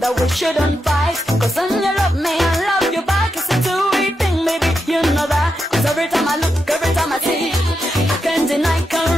that we shouldn't fight. Cause when you love me, I love you back. It's a two-way thing, baby, you know that. Cause every time I look, every time I see, I can't deny, can't